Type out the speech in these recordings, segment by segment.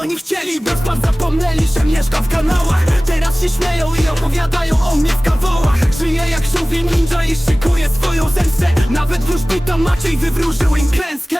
Oni chcieli, by wpad zapomnieli, że mieszka w kanałach. Teraz się śmieją i opowiadają o mnie w kawałach Żyję jak żółwie ninja i szykuję swoją zemstę. Nawet wróżbita Maciej wywróżył im klęskę.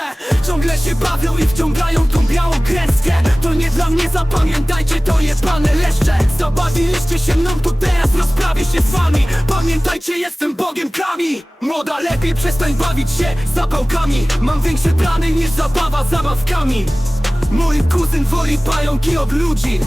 Ciągle się bawią i wciągają tą białą kreskę. To nie dla mnie, zapamiętajcie to jebane leszcze. Zabawiliście się mną, to teraz rozprawię się z wami. Pamiętajcie, jestem Bogiem Kami Młoda, lepiej przestań bawić się zapałkami. Mam większe plany niż zabawa zabawkami Mój kuzyn woli pająki od ludzi.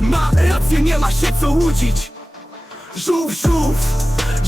Ma rację, nie ma się co łudzić. Żółw, żółw,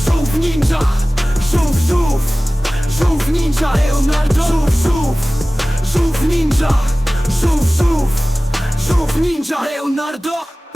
żółw ninja. Żółw, żółw, żółw ninja. Leonardo. Żółw, żółw, żółw ninja. Żółw, żółw, żółw ninja. Leonardo.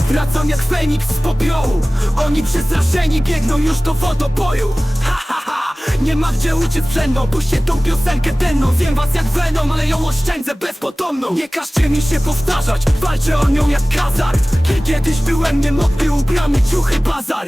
Wracam jak Feniks z popiołu. Oni przestraszeni biegną już do wodopoju. Ha ha ha Nie ma gdzie uciec mną Puśćcie tą piosenkę tenną Zjem was jak Venom, ale ją oszczędzę bezpotomną. Nie każcie mi się powtarzać Walczę o nią jak kazar. Kie- Kiedyś byłem nie modny ubrany ciuchy bazar.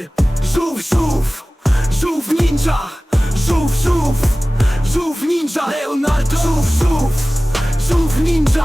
Żółw, żółw, żółw ninja. Żółw, żółw, żółw ninja. Leonardo. Żółw, żółw, żółw ninja.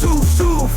Żółw, żółw,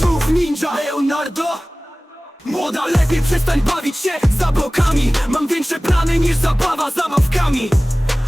żółw ninja. Leonardo Młoda, lepiej przestań bawić się zabawkami Mam większe plany niż zabawa zabawkami.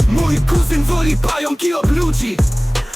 Mój kuzyn woli pająki od ludzi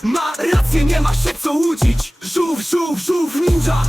Ma rację, nie ma się co łudzić. Żółw, żółw, żółw ninja.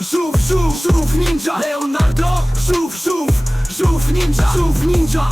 Żółw, żółw, żółw ninja. Leonardo Żółw, żółw, żółw ninja. Żółw ninja.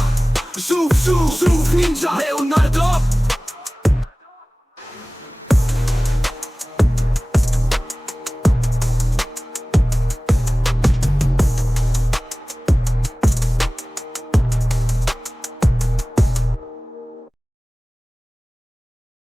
Żółw, żółw, żółw ninja. Leonardo